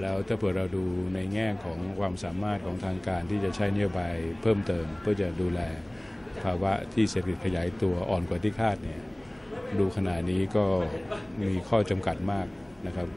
แล้วถ้าเผื่อเราดูในแง่ของความสามารถของทางการที่จะใช้นโยบายเพิ่มเติม เพื่อจะดูแลภาวะที่เศรษฐกิจขยายตัวอ่อนกว่าที่คาดเนี่ยดูขณะนี้ก็มีข้อจำกัดมากนะครับ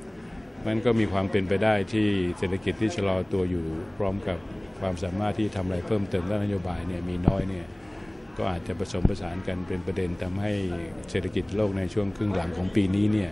มันก็มีความเป็นไปได้ที่เศรษฐกิจที่ชะลอตัวอยู่ พร้อมกับความสามารถที่ทำอะไรเพิ่มเติมด้านนโยบายเนี่ยมีน้อยเนี่ยก็อาจจะผสมผสานกันเป็นประเด็นทำให้เศรษฐกิจโลกในช่วงครึ่งหลังของปีนี้เนี่ย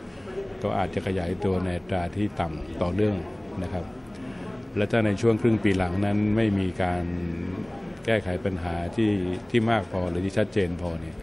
ก็อาจจะขยายตัวในตราที่ต่ำต่อเนื่องนะครับ และถ้าในช่วงครึ่งปีหลังนั้นไม่มีการแก้ไขปัญหาที่ที่มากพอหรือที่ชัดเจนพอเนี่ย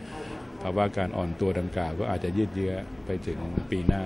ภาวะการอ่อนตัวดังกล่าวก็อาจจะยืดเยื้อไปถึงปีหน้า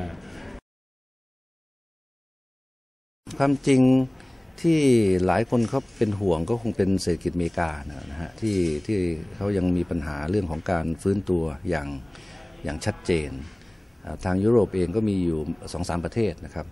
ความจริงที่หลายคนเขาเป็นห่วงก็คงเป็นเศรษฐกิจอเมริกานะฮะที่ที่เขายังมีปัญหาเรื่องของการฟื้นตัวอย่างอย่างชัดเจน ทางยุโรปเองก็มีอยู่สองสามประเทศนะครับ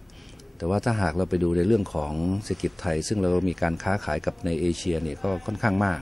แต่ว่าถ้าหากเราไปดูในเรื่องของเศรษฐกิจไทย ซึ่งเรามีการค้าขายกับในเอเชียเนี่ยก็ค่อนข้างมาก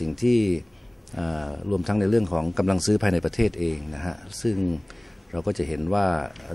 สิ่งที่รวมทั้งในเรื่องของกำลังซื้อภายในประเทศเองนะฮะ ซึ่งเราก็จะเห็นว่า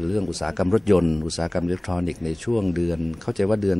เรื่องอุตสาหกรรมรถยนต์ อุตสาหกรรมอิเล็กทรอนิกส์ในช่วงเดือน เข้าใจว่าเดือน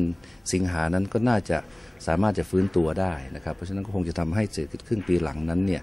สิงหานั้นก็น่าจะสามารถจะฟื้นตัวได้นะครับ เพราะฉะนั้นก็คงจะทำให้เศรษฐกิจครึ่งปีหลังนั้นเนี่ย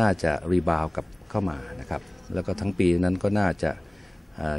น่าจะรีบาวกับเข้ามานะครับแล้วก็ทั้งปีนั้นก็น่าจะ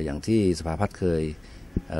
อย่างที่สภาพัฒน์เคย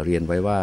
เรียนไว้ว่า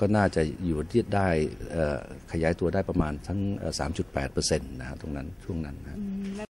ก็น่าจะอยู่ที่ได้ขยายตัวได้ประมาณทั้งเอ่อ3.8%นะครับตรงนั้นช่วงนั้นนะ